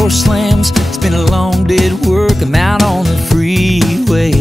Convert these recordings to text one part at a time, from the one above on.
door slams. It's been a long day at work. I'm out on the freeway.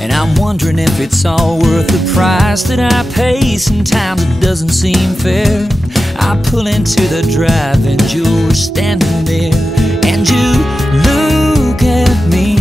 And I'm wondering if it's all worth the price that I pay. Sometimes it doesn't seem fair. I pull into the drive and you're standing there. And you look at me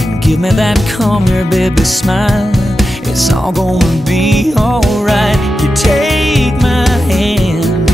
and give me that come here, baby smile. It's all gonna be alright. You take my hand,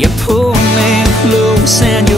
you pull me close and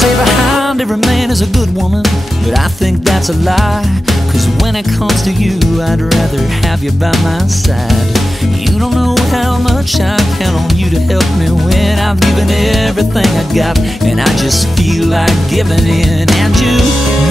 say behind every man is a good woman, but I think that's a lie. Cause when it comes to you, I'd rather have you by my side. You don't know how much I count on you to help me when I've given everything I got, and I just feel like giving in. And you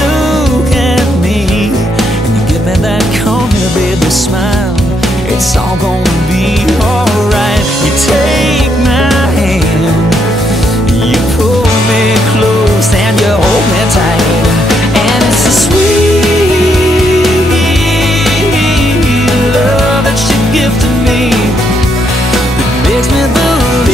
look at me, and you give me that come here, baby smile. It's all gonna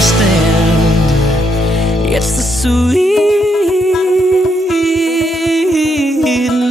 understand. It's the sweet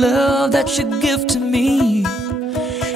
love that you give to me.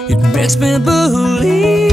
It makes me believe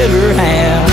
ever have.